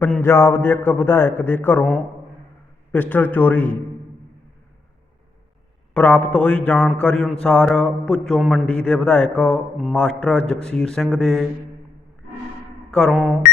ਪੰਜਾਬ ਦੇ ਇੱਕ ਵਿਧਾਇਕ ਦੇ ਘਰੋਂ ਪਿਸਟਲ ਚੋਰੀ। ਪ੍ਰਾਪਤ ਹੋਈ ਜਾਣਕਾਰੀ ਅਨੁਸਾਰ ਭੁੱਚੋ ਮੰਡੀ ਦੇ ਵਿਧਾਇਕ ਮਾਸਟਰ ਜਗਸੀਰ ਸਿੰਘ ਦੇ ਘਰੋਂ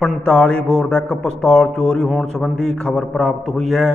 45 ਬੋਰ ਦਾ ਇੱਕ ਪਿਸਤੌਲ ਚੋਰੀ ਹੋਣ ਸੰਬੰਧੀ ਖਬਰ ਪ੍ਰਾਪਤ ਹੋਈ ਹੈ।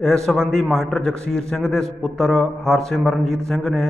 ਇਸ ਸੰਬੰਧੀ ਮਾਸਟਰ ਜਗਸੀਰ ਸਿੰਘ ਦੇ ਸਪੁੱਤਰ ਹਰਸਿਮਰਨਜੀਤ ਸਿੰਘ ਨੇ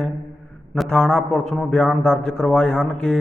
ਨਥਾਣਾ ਪੁਲਿਸ ਨੂੰ ਬਿਆਨ ਦਰਜ ਕਰਵਾਏ ਹਨ ਕਿ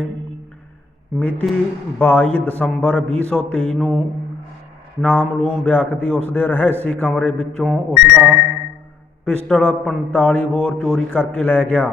ਮਿਤੀ ਬਾਈ ਦਸੰਬਰ ਵੀਹ ਸੌ ਤੇਈ ਨੂੰ ਵਿਅਕਤੀ ਉਸ ਦੇ ਰਹਾਇਸ਼ੀ ਕਮਰੇ ਵਿੱਚੋਂ ਉਸ ਦਾ ਪਿਸਟਲ 45 ਬੋਰ ਚੋਰੀ ਕਰਕੇ ਲੈ ਗਿਆ।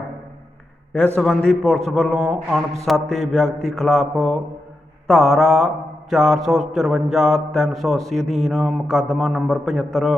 ਇਸ ਸੰਬੰਧੀ ਪੁਲਿਸ ਵੱਲੋਂ ਅਣਪਛਾਤੇ ਵਿਅਕਤੀ ਖਿਲਾਫ ਧਾਰਾ 454 380 ਅਧੀਨ ਮੁਕੱਦਮਾ ਨੰਬਰ 75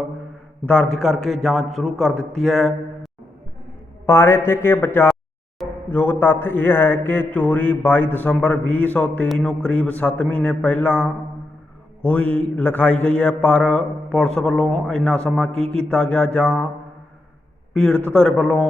ਦਰਜ ਕਰਕੇ ਜਾਂਚ ਸ਼ੁਰੂ ਕਰ ਦਿੱਤੀ ਹੈ। ਪਰ ਇੱਥੇ ਕਿ ਬਚਾ ਯੋਗ ਤੱਥ ਇਹ ਹੈ ਕਿ ਚੋਰੀ 22 ਦਸੰਬਰ 2023 ਨੂੰ ਕਰੀਬ 7 ਮਹੀਨੇ ਪਹਿਲਾਂ ਹੋਈ ਲਿਖਾਈ ਗਈ ਹੈ, ਪਰ ਪੁਲਿਸ ਵੱਲੋਂ ਇੰਨਾ ਸਮਾਂ ਕੀ ਕੀਤਾ ਗਿਆ ਜਾਂ ਪੀੜਤ ਧਿਰ ਵੱਲੋਂ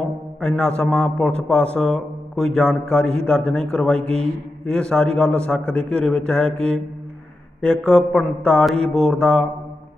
ਇੰਨਾ ਸਮਾਂ ਪੁਲਿਸ ਪਾਸ ਕੋਈ ਜਾਣਕਾਰੀ ਹੀ ਦਰਜ ਨਹੀਂ ਕਰਵਾਈ ਗਈ? ਇਹ ਸਾਰੀ ਗੱਲ ਸ਼ੱਕ ਦੇ ਘੇਰੇ ਵਿੱਚ ਹੈ ਕਿ ਇੱਕ 45 ਬੋਰ ਦਾ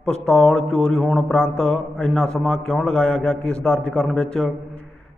ਪਿਸਤੌਲ ਚੋਰੀ ਹੋਣ ਉਪਰੰਤ ਇੰਨਾ ਸਮਾਂ ਕਿਉਂ ਲਗਾਇਆ ਗਿਆ? ਕੇਸ ਦਰਜ ਕਰਨ ਵਿੱਚ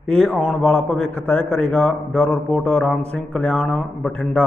ਇਹ ਆਉਣ ਵਾਲਾ ਭਵਿੱਖ ਤੈਅ ਕਰੇਗਾ ਬਿਊਰੋ ਰਿਪੋਰਟ ਰਾਮ ਸਿੰਘ ਕਲਿਆਣ ਬਠਿੰਡਾ।